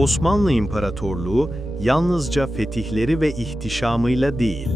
Osmanlı İmparatorluğu yalnızca fetihleri ve ihtişamıyla değil,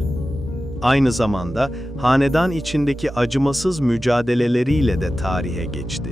aynı zamanda hanedan içindeki acımasız mücadeleleriyle de tarihe geçti.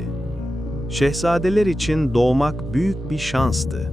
Şehzadeler için doğmak büyük bir şanstı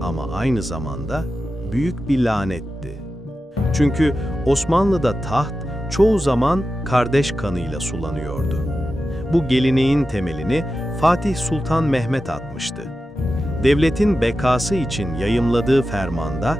ama aynı zamanda büyük bir lanetti. Çünkü Osmanlı'da taht çoğu zaman kardeş kanıyla sulanıyordu. Bu geleneğin temelini Fatih Sultan Mehmet atmıştı. Devletin bekası için yayımladığı fermanda,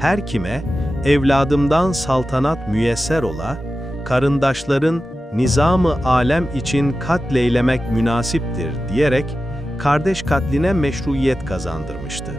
her kime evladımdan saltanat müyesser ola, karındaşların nizamı alem için katleylemek münasiptir diyerek kardeş katline meşruiyet kazandırmıştı.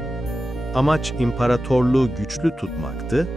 Amaç imparatorluğu güçlü tutmaktı,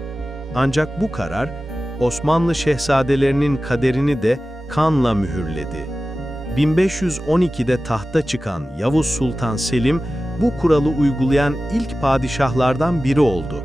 ancak bu karar Osmanlı şehzadelerinin kaderini de kanla mühürledi. 1512'de tahta çıkan Yavuz Sultan Selim bu kuralı uygulayan ilk padişahlardan biri oldu.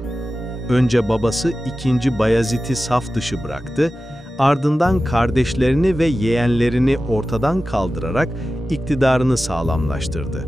Önce babası 2. Bayezid'i saf dışı bıraktı, ardından kardeşlerini ve yeğenlerini ortadan kaldırarak iktidarını sağlamlaştırdı.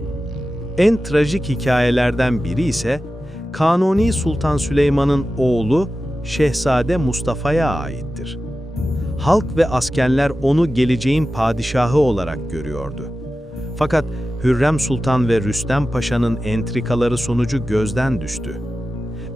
En trajik hikayelerden biri ise Kanuni Sultan Süleyman'ın oğlu Şehzade Mustafa'ya aittir. Halk ve askerler onu geleceğin padişahı olarak görüyordu. Fakat Hürrem Sultan ve Rüstem Paşa'nın entrikaları sonucu gözden düştü.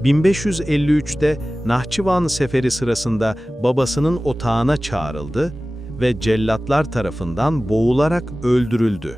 1553'te Nahçıvan seferi sırasında babasının otağına çağrıldı ve cellatlar tarafından boğularak öldürüldü.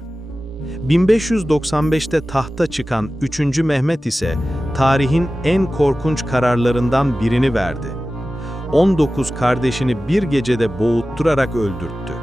1595'te tahta çıkan 3. Mehmet ise tarihin en korkunç kararlarından birini verdi. 19 kardeşini bir gecede boğutturarak öldürttü.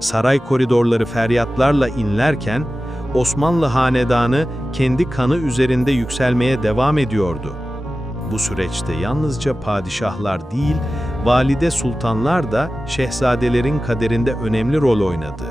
Saray koridorları feryatlarla inlerken Osmanlı hanedanı kendi kanı üzerinde yükselmeye devam ediyordu. Bu süreçte yalnızca padişahlar değil, valide sultanlar da şehzadelerin kaderinde önemli rol oynadı.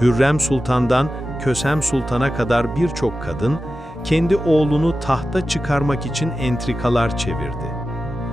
Hürrem Sultan'dan Kösem Sultan'a kadar birçok kadın, kendi oğlunu tahta çıkarmak için entrikalar çevirdi.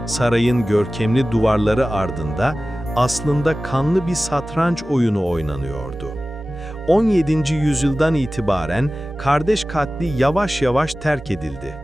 Sarayın görkemli duvarları ardında aslında kanlı bir satranç oyunu oynanıyordu. 17. yüzyıldan itibaren kardeş katli yavaş yavaş terk edildi.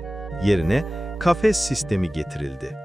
Yerine kafes sistemi getirildi.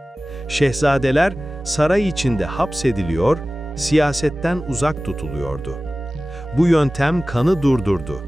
Şehzadeler saray içinde hapsediliyor, siyasetten uzak tutuluyordu. Bu yöntem kanı durdurdu.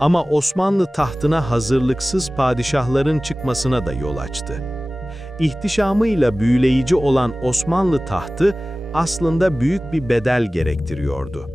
Ama Osmanlı tahtına hazırlıksız padişahların çıkmasına da yol açtı. İhtişamıyla büyüleyici olan Osmanlı tahtı aslında büyük bir bedel gerektiriyordu.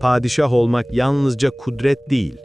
Padişah olmak yalnızca kudret değil,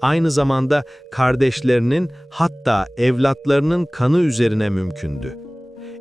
aynı zamanda kardeşlerinin hatta evlatlarının kanı üzerine mümkündü.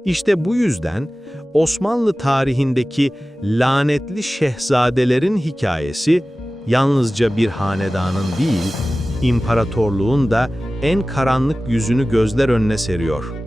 İşte bu yüzden Osmanlı tarihindeki lanetli şehzadelerin hikayesi yalnızca bir hanedanın değil, imparatorluğun da en karanlık yüzünü gözler önüne seriyor.